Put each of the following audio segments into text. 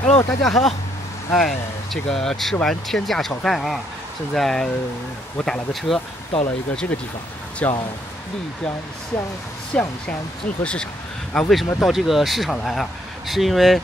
Hello，大家好。哎，这个吃完天价炒饭啊，现在我打了个车，到了一个这个地方，叫丽江香象山综合市场啊。为什么到这个市场来啊？是因为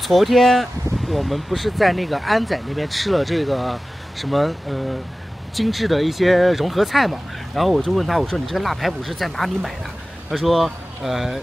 昨天我们不是在那个安仔那边吃了这个什么呃精致的一些融合菜嘛？然后我就问他，我说你这个腊排骨是在哪里买的？他说，呃，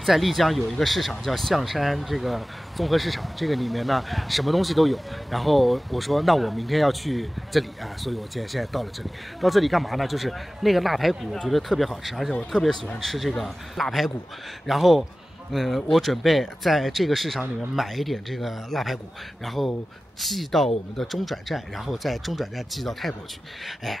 在丽江有一个市场叫象山这个综合市场，这个里面呢什么东西都有。然后我说，那我明天要去这里啊，所以我今天现在到了这里。到这里干嘛呢？就是那个腊排骨，我觉得特别好吃，而且我特别喜欢吃这个腊排骨。然后，嗯，我准备在这个市场里面买一点这个腊排骨，然后寄到我们的中转站，然后在中转站寄到泰国去。哎。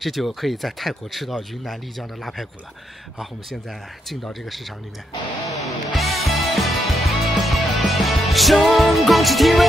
这就可以在泰国吃到云南丽江的腊排骨了。好，我们现在进到这个市场里面。声光气 TV。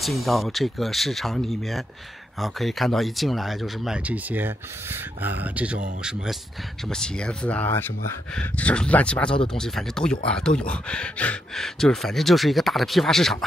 进到这个市场里面，然后可以看到一进来就是卖这些，啊，这种什么什么鞋子啊，什么这乱七八糟的东西，反正都有啊，都有。就是反正就是一个大的批发市场，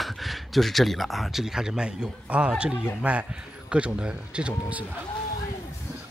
就是这里了啊。这里开始卖有啊，这里有卖。各种的这种东西了，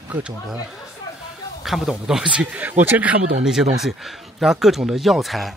各种的看不懂的东西，我真看不懂那些东西。然后各种的药材，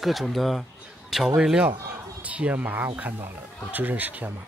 各种的调味料，天麻我看到了，我就认识天麻，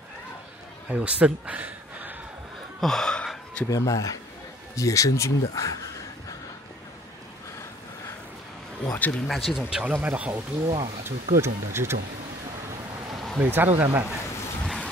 还有参。啊，这边卖野生菌的，哇，这里卖这种调料卖的好多啊，就各种的这种，每家都在卖，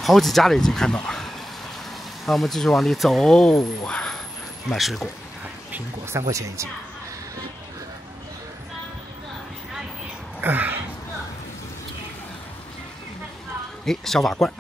好几家了已经看到。好，我们继续往里走，买水果，苹果三块钱一斤。哎，小瓦罐。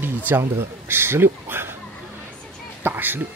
丽江的石榴，大石榴。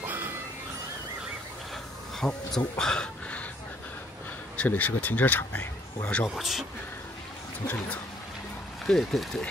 好，走。这里是个停车场，哎，我要绕过去，从这里走。对对对，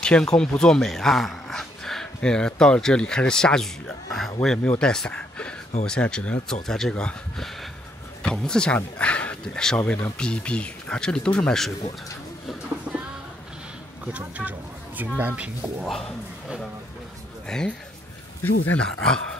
天空不作美啊！呃，到了这里开始下雨啊，我也没有带伞，那我现在只能走在这个棚子下面，对，稍微能避一避雨啊。这里都是卖水果的，各种这种云南苹果。哎，肉在哪儿啊？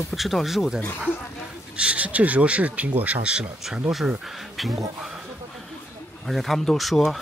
都不知道肉在哪，这这时候是苹果上市了，全都是苹果，而且他们都说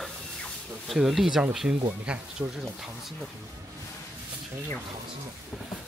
这个丽江的苹果，你看就是这种糖心的苹果，全是这种糖心的，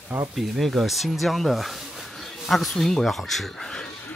然后比那个新疆的阿克苏苹果要好吃。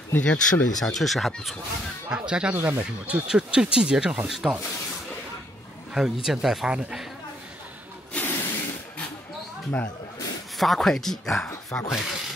那天吃了一下，确实还不错。啊，家家都在买苹果，就就这个季节正好是到了，还有一件代发呢，卖发快递啊，发快递。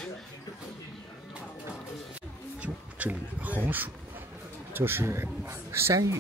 这里红薯就是山芋，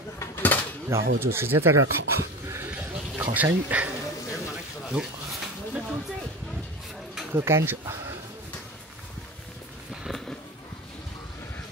然后就直接在这儿烤，烤山芋。有割甘蔗，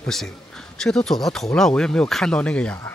不行，这都走到头了，我也没有看到那个呀，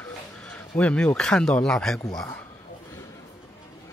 我也没有看到腊排骨啊，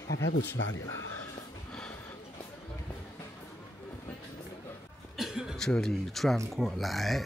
腊排骨去哪里了？这里转过来。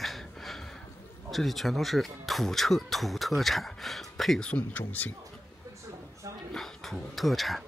这里全都是土特土特产配送中心，土特产，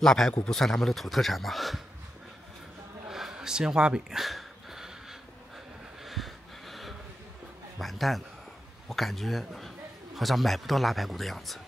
腊排骨不算他们的土特产吗？鲜花饼，完蛋了，我感觉好像买不到腊排骨的样子，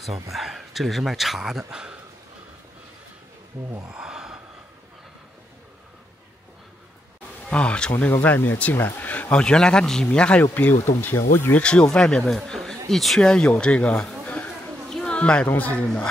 怎么办？这里是卖茶的，哇！啊，从那个外面进来，啊，原来它里面还有别有洞天，我以为只有外面的一圈有这个卖东西的呢。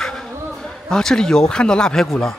啊，这里有看到腊排骨了，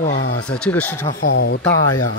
哇塞，这个市场好大呀！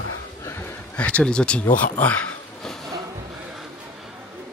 哎，这里就挺友好啊，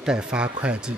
代发快递，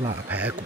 腊排骨。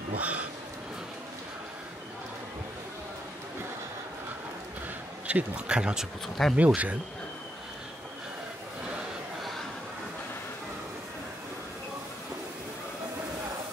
这个看上去不错，但是没有人。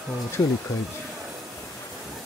哦，这里可以。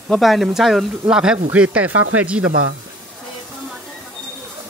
老板，你们家有腊排骨可以代发快递的吗？可以帮忙代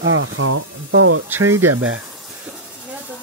发快递。啊，好，帮我称一点呗。你要多一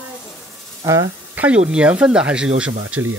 点？啊，它有年份的还是有什么？这里？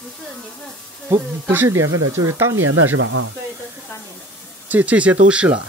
不是年份，不不是年份的，就是当年的是吧？啊，对，都是当年的。这这些都是了。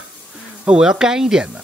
哦，我要干一点的。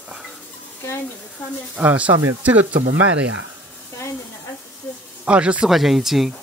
干一点的上面，啊，上面这个怎么卖的呀？干一点的二十四，二十四块钱一斤。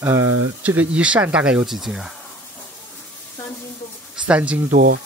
呃，这个一扇大概有几斤啊？三斤多。三斤多。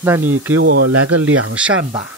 那你给我来个两扇吧。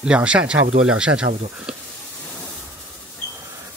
两扇差不多，两扇差不多。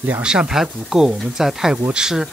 两扇排骨够我们在泰国吃，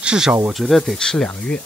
至少我觉得得吃两个月。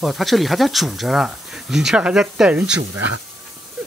哦，他这里还在煮着呢，你这还在带人煮呢。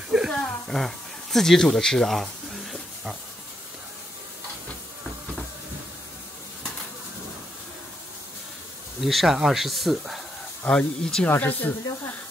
是啊。啊，自己煮着吃的啊。啊。一扇二十四，啊，一斤二十四，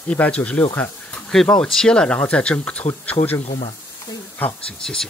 一百九十六块，可以帮我切了，然后再真抽抽真空吗？可以。好，行，谢谢。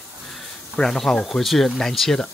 不然的话，我回去难切的。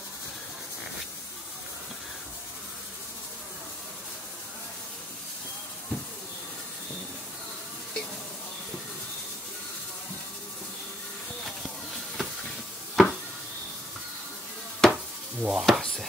哇塞！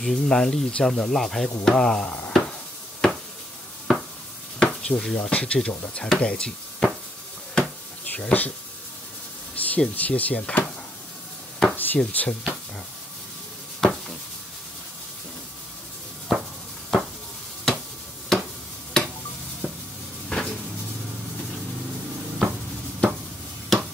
云南丽江的腊排骨啊，就是要吃这种的才带劲，全是现切现砍，现称啊。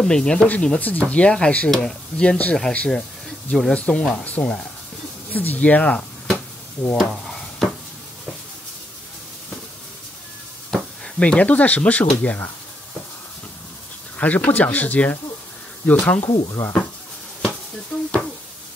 这每年都是你们自己腌还是腌制还是有人送啊送来？自己腌啊，哇！每年都在什么时候腌啊？还是不讲时间？有仓库是吧？有冻库。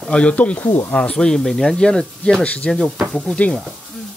啊，有冻库啊，所以每年腌的腌的时间就不固定了。嗯。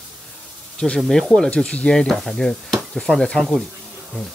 就是没货了就去腌一点，反正就放在仓库里。嗯。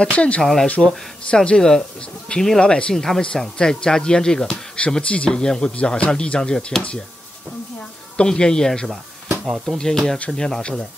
那正常来说，像这个平民老百姓，他们想在家腌这个，什么季节腌会比较好？像丽江这个天气，冬天。冬天腌是吧？哦，冬天腌，春天拿出来。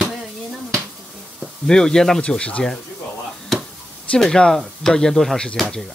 没有腌那么久时间。没有腌那么久时间。基本上要腌多长时间啊？这个？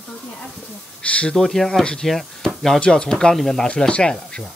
十多天，二十天。十多天，二十天，然后就要从缸里面拿出来晒了，是吧？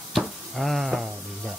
啊，明白。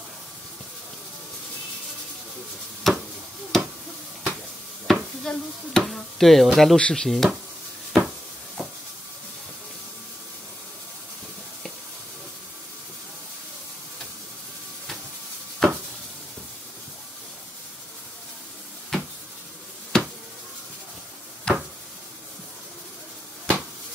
在录视频吗？对，我在录视频。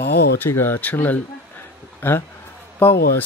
哦，这个称了，嗯，帮我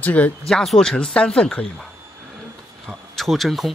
这个压缩成三份可以吗？好，抽真空。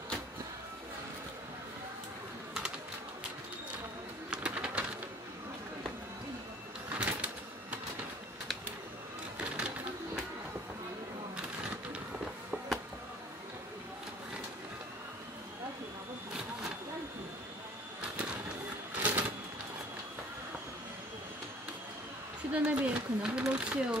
去到那边有可能会漏气哦。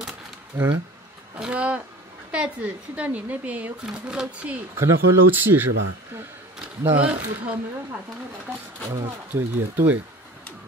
嗯。我说袋子去到你那边也有可能会漏气。可能会漏气是吧？对。那骨头没办法，它会把袋子嗯，对，也对。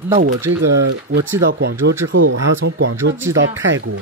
那我这个我寄到广州之后，我还要从广州寄到泰国。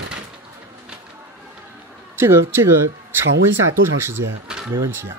这个这个常温下多长时间没问题啊？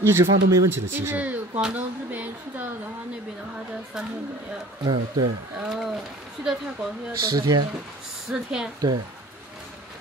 一直放都没问题的，其实。是广东这边去到的话，那边的话在三天左右。嗯，对。然后去到泰国是要十天。十天。对。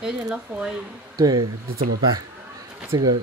有点恼火哎。对，你怎么办？这个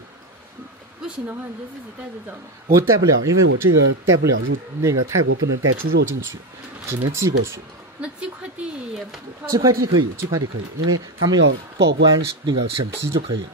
不行的话，你就自己带着走吧。我带不了，因为我这个带不了入那个泰国不能带猪肉进去，只能寄过去。那寄快递也不寄快递可以，寄快递可以，因为他们要报关那个审批就可以了。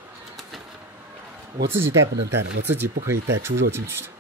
我自己带不能带的，我自己不可以带猪肉进去的。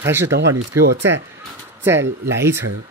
还是等会儿你给我再再来一层，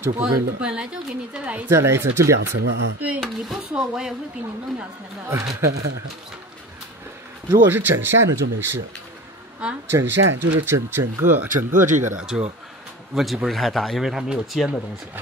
就不我会漏。本来就给你再来一层，再来一层，就两层了啊。对，你不说我也会给你弄两层的 如果是整扇的就没事，啊。整扇就是整整个整个这个的就问题不是太大，因为它没有尖的东西啊。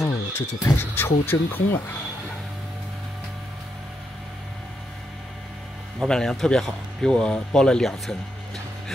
哦，这就开始抽真空了。老板娘特别好，给我包了两层。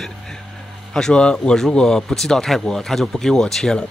他说我如果不寄到泰国，他就不给我切了。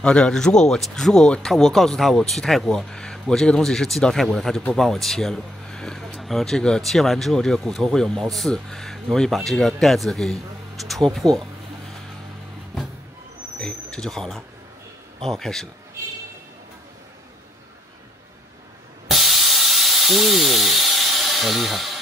啊，对，如果我如果他我告诉他我去泰国，我这个东西是寄到泰国的，他就不帮我切了。呃，这个切完之后，这个骨头会有毛刺，容易把这个袋子给戳破。哎，这就好了。哦，开始了。哦，好厉害！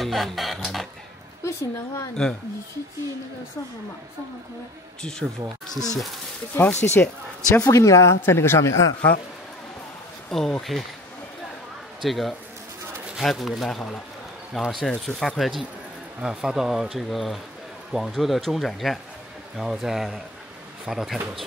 哎，完美。不行的话，你、嗯你去寄那个顺丰嘛，顺丰可以。寄顺丰，谢谢。谢好，谢谢，钱付给你了啊，在那个上面。嗯，好。OK，这个排骨也买好了，然后现在去发快递，啊，发到这个广州的中转站，然后再发到泰国去，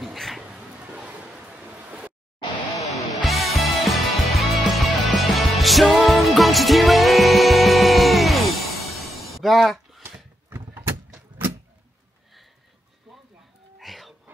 厉害。哥，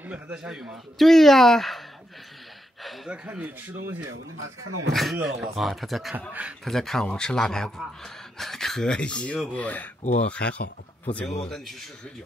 你们还在下雨吗？对呀、我在看你吃东西，我他妈看到我都饿了，我操！啊，他在看，他在看我们吃腊排骨，可以你以。饿不饿呀？我还好，不怎行，我么带你去吃水饺，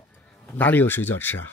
哪里有水饺吃啊？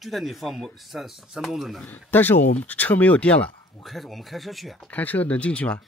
就在你放摩山山东子那。但是我们车没有电了，我开车，我们开车去。开车能进去吗？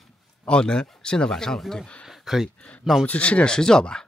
哦，能。现在晚上了，对，可以。那我们去吃点水饺吧。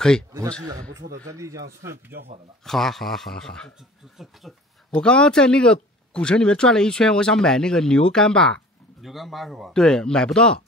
啊，可以，我们还不错的，在丽江算比较好的了。好啊，好啊，好啊，好啊。这这这这我刚刚在那个古城里面转了一圈，我想买那个牛干巴，牛干巴是吧？对，买不到，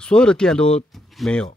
所有的店都没有。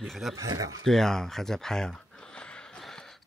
你还在拍啊？对呀、还在拍啊。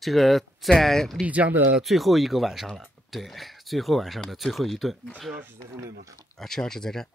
这个在丽江的最后一个晚上了，对，最后晚上的最后一顿你车钥匙在上面吗？啊，车钥匙在这儿。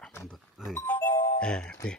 嗯，哎，对。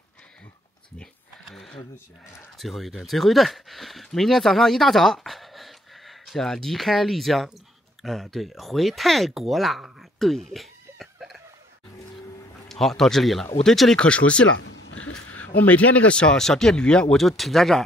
最后一顿，最后一顿，明天早上一大早，要离开丽江，嗯，对，回泰国啦，对。好，到这里了，我对这里可熟悉了。我每天那个小小电驴，我就停在这儿，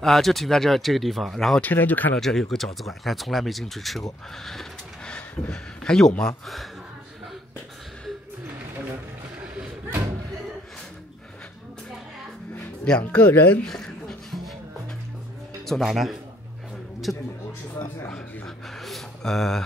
啊、就停在这这个地方，然后天天就看到这里有个饺子馆，但从来没进去吃过。还有吗？两个人，坐哪呢？这，呃，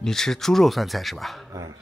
你吃猪肉酸菜是吧？嗯，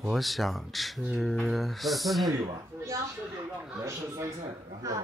我想吃，酸菜有吧？有。来吃酸菜，然后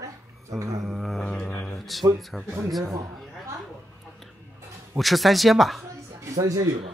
嗯，青菜白菜。我吃三鲜吧。三鲜有吧？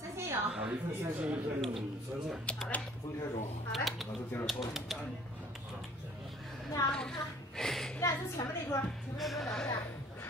三鲜有，啊，一份三鲜，一份酸菜。好嘞。分开装。好嘞。然后在店上烧。你俩我看，你俩就前面那桌，前面那桌两点，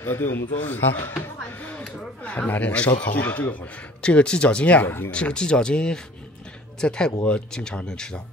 呃，对，我们装一好，我把猪肉熟出来啊。还拿点烧烤。这个这个好吃。这个鸡脚筋呀这个鸡脚筋在泰国经常能吃到，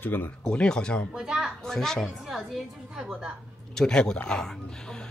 这个呢？国内好像我家我家很少鸡脚筋就是泰国的，就泰国的啊。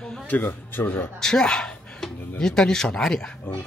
我们这个是不是？吃啊，你但你少拿点，嗯，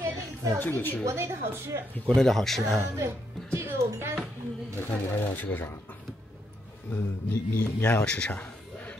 这个是国内的好吃。比国内的好吃啊。嗯，对，这个我们家嗯来看你还想吃个啥？嗯，你你你还要吃啥？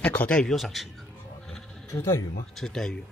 哎，烤带鱼我想吃一个，这是带鱼吗？这是带鱼。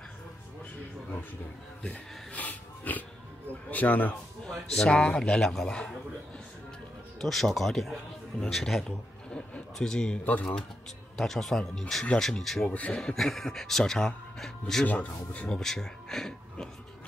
哦，是的。对。虾呢？虾来两个吧，都少搞点，不能吃太多。最近大肠？大肠算了，你吃要吃你吃。我不吃。小肠，你吃吧小肠我不吃我不吃。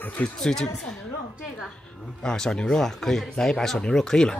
我最最近小牛肉这个，啊，小牛肉啊，可以来一把小牛肉，可以了。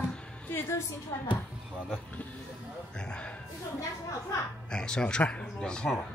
这都是新穿的，好的，哎这是我们家小小串儿，哎，小小串儿，两串吧。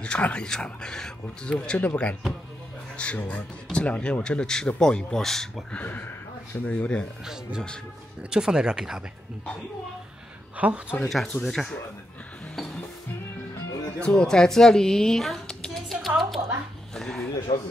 你串吧，你串吧，我这真的不敢吃，我这两天我真的吃的暴饮暴食，我真的有点，就是就放在这儿给他呗，嗯，好，坐在这儿，坐在这儿，坐在这里，先先烤火吧，它名字叫小狗，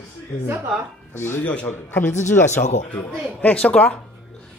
小狗。它名字叫小狗。它名字就叫小狗，对，哎，小狗，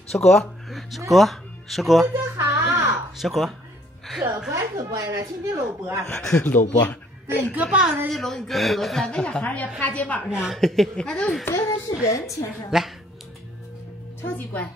小狗，小狗，小狗儿，真好，小狗，可乖可乖了，天天搂脖。搂脖儿，对你搁抱着他就搂你哥脖子，跟小孩儿一样趴肩膀上，它都觉得他是人天生，来，超级乖。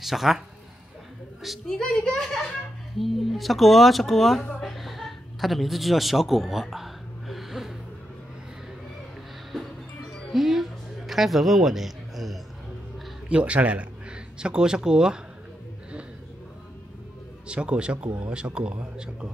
小孩儿，你看你看，嗯，小狗儿，小狗儿，它的名字就叫小狗。嗯，它还闻闻我呢，嗯，哟，上来了，小狗，小狗，小狗，小狗，小狗，小狗。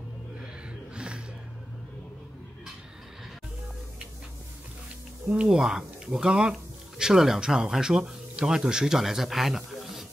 哇，我刚刚吃了两串，我还说等会儿等水饺来再拍呢，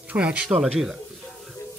突然吃到了这个。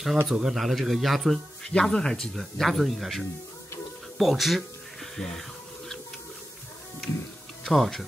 刚刚走哥拿了这个鸭胗，是鸭胗还是鸡胗？鸭胗应该是，爆汁，对吧？超好吃。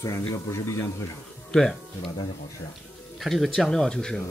虽然这个不是丽江特产，对，对吧？但是好吃啊。它这个酱料就是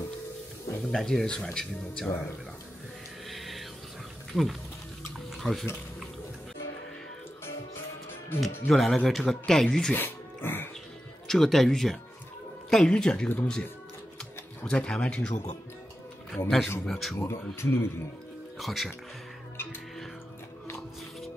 我们南京人喜欢吃那种酱料的味道。嗯，好吃。嗯，又来了个这个带鱼卷，这个带鱼卷，带鱼卷这个东西，我在台湾听说过，但是我没有吃过我听都没听过。好吃。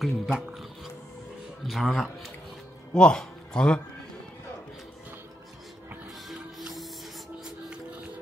跟你拌，你尝尝看，哇，好吃。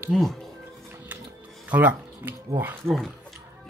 嗯，好吃，哇，哟，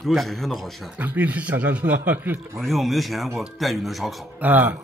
比我想象的好吃。比你想象中的好吃。我因为我没有想象过带鱼能烧烤啊。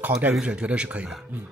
烤带鱼卷绝对是可以的，嗯，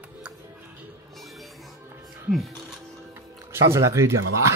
嗯，下次来可以点了吧？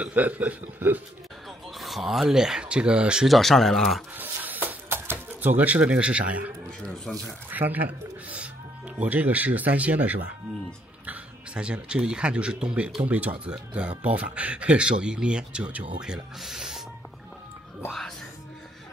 好嘞，这个水饺上来了啊！左哥吃的那个是啥呀？我是酸菜，酸菜。我这个是三鲜的，是吧？嗯，三鲜的，这个一看就是东北东北饺子的包法，手一捏就就 OK 了。哇塞，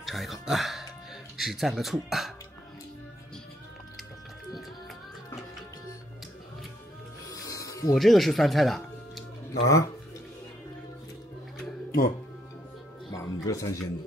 尝一口啊，只蘸个醋啊。我这个是酸菜的，啊？哦，妈，你这三鲜的，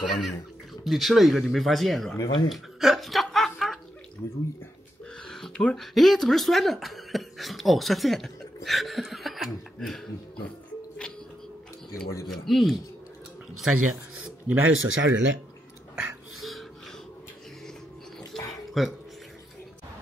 搞半天你吃了一个，你没发现是吧？没发现，没注意。我说，哎，怎么是酸的？哦，酸菜。嗯嗯嗯嗯，这个味儿就对了。嗯，三鲜，里面还有小虾仁嘞。会。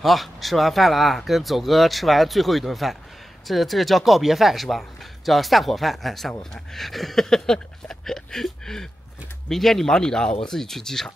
好，吃完饭了啊，跟走哥吃完最后一顿饭，这个这个叫告别饭是吧？叫散伙饭，哎，散伙饭。明天你忙你的啊，我自己去机场。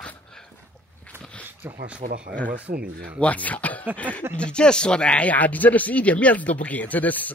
这话说的好像我要送你一样。我操，你这说的，哎呀，你真的是一点面子都不给，真的是。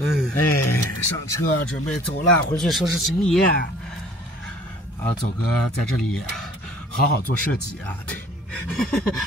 哎，上车准备走了，回去收拾行李。啊，走哥在这里好好做设计啊，对。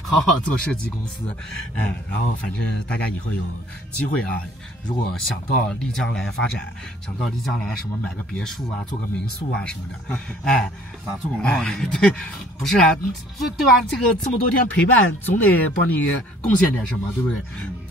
好好做设计公司，哎，然后反正大家以后有机会啊，如果想到丽江来发展，想到丽江来什么买个别墅啊，做个民宿啊什么的，哎，咋做广告呢？对，不是啊，这对吧？这个这么多天陪伴，总得帮你贡献点什么，对不对？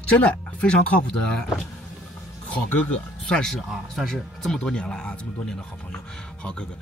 真的非常靠谱的好哥哥，算是啊，算是这么多年了啊，这么多年的好朋友，好哥哥。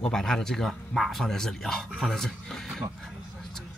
我把他的这个马放在这里啊，放在这里。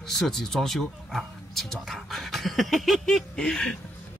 设计装修啊，请找他。